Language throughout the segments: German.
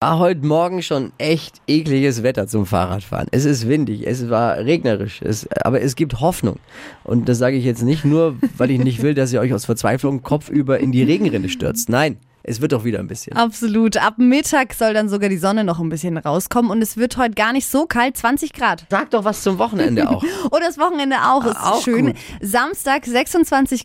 War heute Morgen schon echt ekliges Wetter zum Fahrradfahren. Es ist windig, es war regnerisch, es, aber es gibt Hoffnung. Und das sage ich jetzt nicht nur, weil ich nicht will, dass ihr euch aus Verzweiflung kopfüber in die Regenrinne stürzt. Nein, es wird doch wieder ein bisschen. Absolut. Ab Mittag soll dann sogar die Sonne noch ein bisschen rauskommen und es wird heute gar nicht so kalt, 20 Grad. Sag doch was zum Wochenende auch. Und das Wochenende auch ist Auch schön. gut. Samstag 26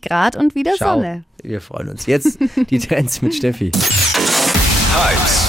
Grad und wieder Ciao. Sonne. Wir freuen uns. Jetzt die Trends mit Steffi. Hypes,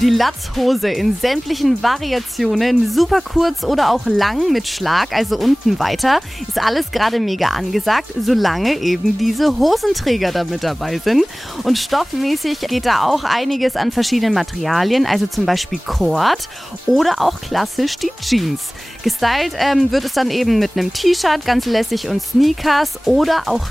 Die Latzhose in sämtlichen Variationen, super kurz oder auch lang mit Schlag, also unten weiter, ist alles gerade mega angesagt, solange eben diese Hosenträger da mit dabei sind. Und stoffmäßig geht da auch einiges an verschiedenen Materialien, also zum Beispiel Cord oder auch klassisch die Jeans. Gestylt ähm, wird es dann eben mit einem T-Shirt, ganz lässig und Sneakers oder auch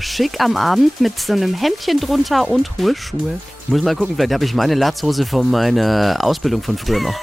schick am Abend mit so einem Hemdchen drunter und hohe Schuhe. Muss mal gucken, vielleicht habe ich meine Latzhose von meiner Ausbildung von früher noch.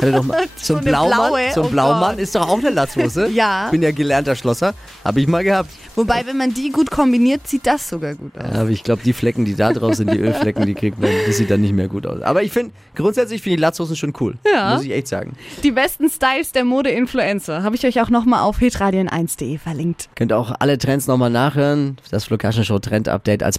Hatte doch mal So Blaumann, blaue, zum oh Blaumann ist doch auch eine Latzhose. Ja. Bin ja gelernter Schlosser, habe ich mal gehabt. Wobei, wenn man die gut kombiniert, sieht das sogar gut aus. Aber ich glaube, die Flecken, die da drauf sind, die Ölflecken, die kriegt man, das sieht dann nicht mehr gut aus. Aber ich finde, grundsätzlich finde ich Latzhosen schon cool. Ja. Muss ich echt sagen. Die besten Styles der Mode-Influencer habe ich euch auch nochmal auf hitradion1.de verlinkt. Könnt auch alle Trends nochmal nachhören. Das Flo Show Trend Update als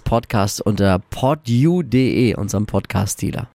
Podcast unter podu.de, unserem Podcast-Dealer.